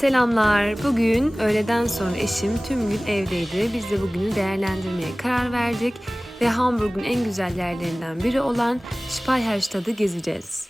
Selamlar. Bugün öğleden sonra eşim tüm gün evdeydi. Biz de bugünü değerlendirmeye karar verdik ve Hamburg'un en güzel yerlerinden biri olan Speicherstadt'ı gezeceğiz.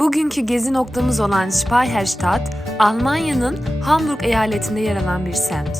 Bugünkü gezi noktamız olan Speicherstadt, Almanya'nın Hamburg eyaletinde yer alan bir semt.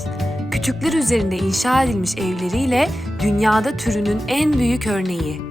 Küçükler üzerinde inşa edilmiş evleriyle dünyada türünün en büyük örneği.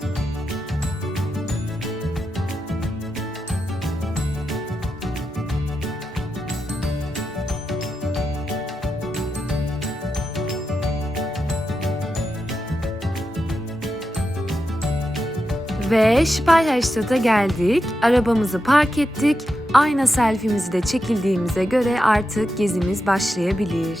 Ve Speicherstadt'a geldik. Arabamızı park ettik. Ayna selfie'mizi de çekildiğimize göre artık gezimiz başlayabilir.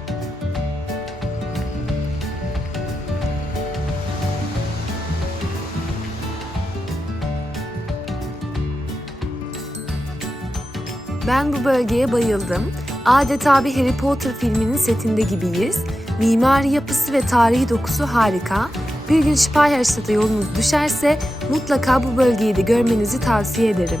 Ben bu bölgeye bayıldım. Adeta bir Harry Potter filminin setinde gibiyiz. Mimari yapısı ve tarihi dokusu harika. Bir gün Speicherstadt'a yolunuz düşerse mutlaka bu bölgeyi de görmenizi tavsiye ederim.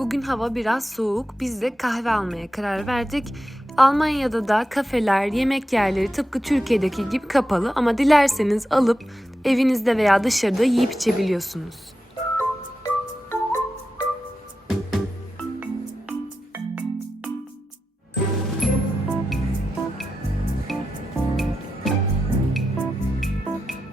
Bugün hava biraz soğuk. Biz de kahve almaya karar verdik. Almanya'da da kafeler, yemek yerleri tıpkı Türkiye'deki gibi kapalı ama dilerseniz alıp evinizde veya dışarıda yiyip içebiliyorsunuz.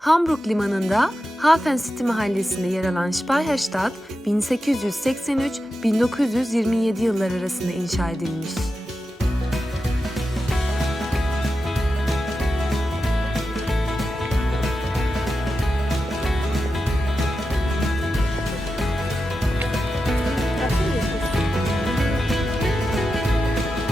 Hamburg limanında Hafen City mahallesinde yer alan Speicherstadt 1883-1927 yılları arasında inşa edilmiş.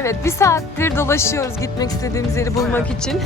Evet, bir saattir dolaşıyoruz gitmek istediğimiz yeri bulmak için.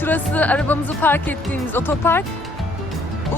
Şurası arabamızı park ettiğimiz otopark.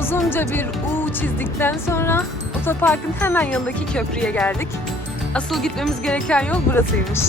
Uzunca bir U çizdikten sonra otoparkın hemen yanındaki köprüye geldik. Asıl gitmemiz gereken yol burasıymış.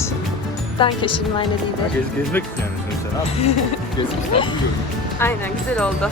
Dankeschön meine Ha, Liebe. gez, gezmek yani sonuçta ne yapayım? Gezmek istiyorum. Aynen güzel oldu.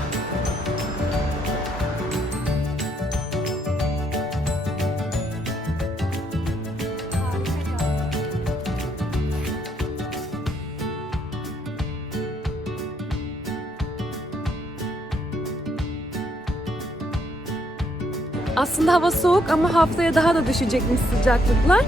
Aslında hava soğuk ama haftaya daha da düşecekmiş sıcaklıklar.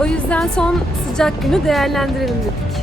O yüzden son sıcak günü değerlendirelim dedik.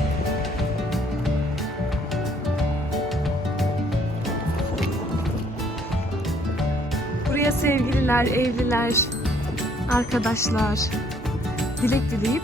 Buraya sevgililer, evliler, arkadaşlar dilek dileyip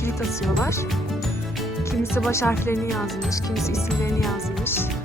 kilit asıyorlar. Kimisi baş harflerini yazmış, kimisi isimlerini yazmış.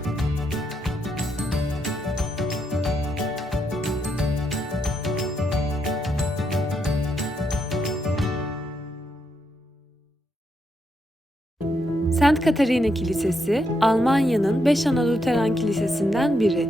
St. Katarina Kilisesi, Almanya'nın 5 ana Lutheran kilisesinden biri.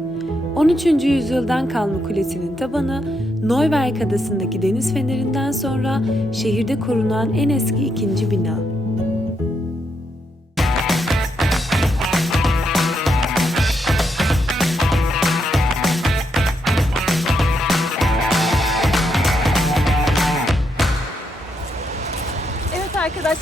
13. yüzyıldan kalma kulesinin tabanı, Neuwerk adasındaki deniz fenerinden sonra şehirde korunan en eski ikinci bina.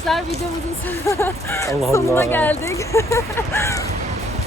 Arkadaşlar videomuzun Allah sonuna geldik.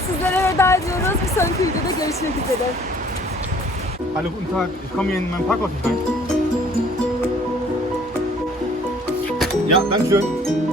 Sizlere veda ediyoruz. Bir sonraki videoda görüşmek üzere. Hallo, guten Tag. Ich komme hier in meinen Parkhaus nicht rein. Ja, danke schön.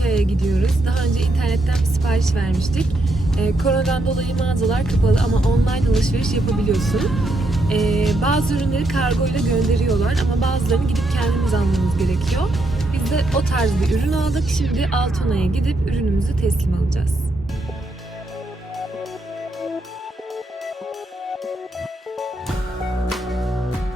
Ikea'ya gidiyoruz. Daha önce internetten bir sipariş vermiştik. Ee, koronadan dolayı mağazalar kapalı ama online alışveriş yapabiliyorsun. Ee, bazı ürünleri kargo ile gönderiyorlar ama bazılarını gidip kendimiz almamız gerekiyor. Biz de o tarz bir ürün aldık. Şimdi Altona'ya gidip ürünümüzü teslim alacağız.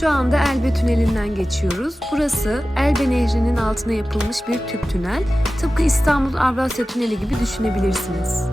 Şu anda Elbe Tüneli'nden geçiyoruz. Burası Elbe Nehri'nin altına yapılmış bir tüp tünel. Tıpkı İstanbul Avrasya Tüneli gibi düşünebilirsiniz.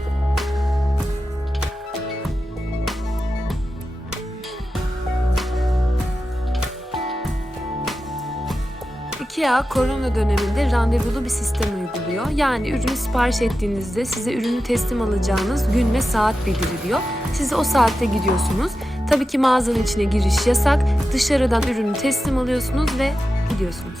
IKEA korona döneminde randevulu bir sistem uyguluyor. Yani ürünü sipariş ettiğinizde size ürünü teslim alacağınız gün ve saat bildiriliyor. Siz o saatte gidiyorsunuz. Tabii ki mağazanın içine giriş yasak. Dışarıdan ürünü teslim alıyorsunuz ve gidiyorsunuz.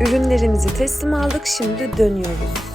Ürünlerimizi teslim aldık. Şimdi dönüyoruz.